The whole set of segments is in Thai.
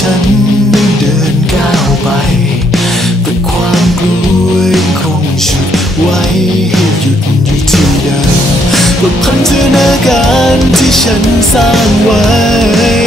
ฉันได้เดินก้าวไป แต่ความกลัวยัคงชุดไว้ให้หยุดอยู่ที่เดิมกลบพันธนาการที่ฉันสร้างไว้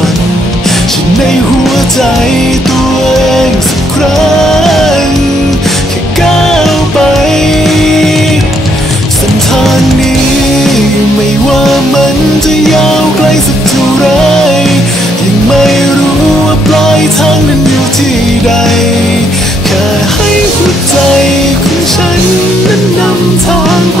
นทางไป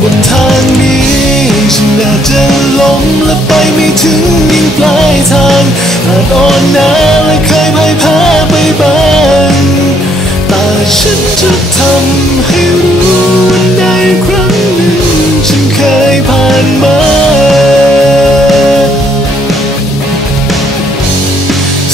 บนทางนี้ฉันอาจจะล้มและไปไม่ถึงยิ่งปลายทางอาจอ่อนแอและเคยพ่ายแพ้ไปบ้างแต่ฉันจะทำให้รู้ว่าในครั้งหนึ่งฉันเคยผ่านมา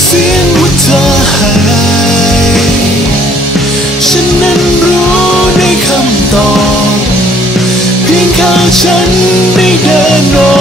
เสียงหัวใจ ฉันนั้นรู้ในคำตอบ เพียงแค่ฉันได้เดินรอ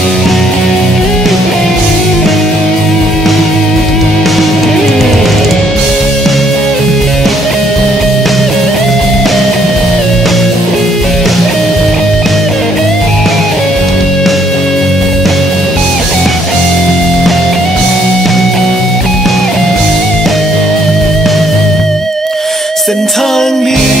เส้นทางนี้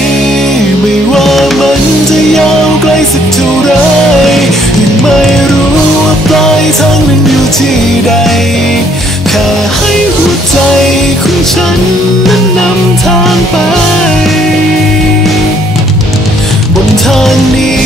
ไม่ว่ามันจะยาวไกลสักเท่าไรยังไม่รู้ว่าปลายทางนั้นอยู่ที่ใด แค่ให้หัวใจของฉันนั้นนำทางไป บนทางนี้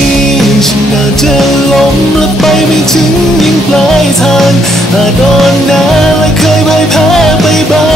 ฉันอาจจะล้มและไปไม่ถึงยิ่งปลายทางอาจอ่อนแอและเคยพ่ายแพ้ไปบ้า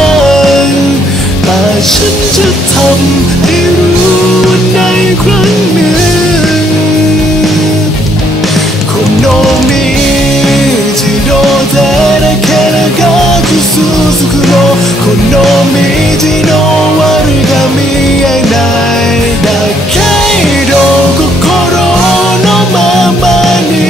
งแต่ฉันจะ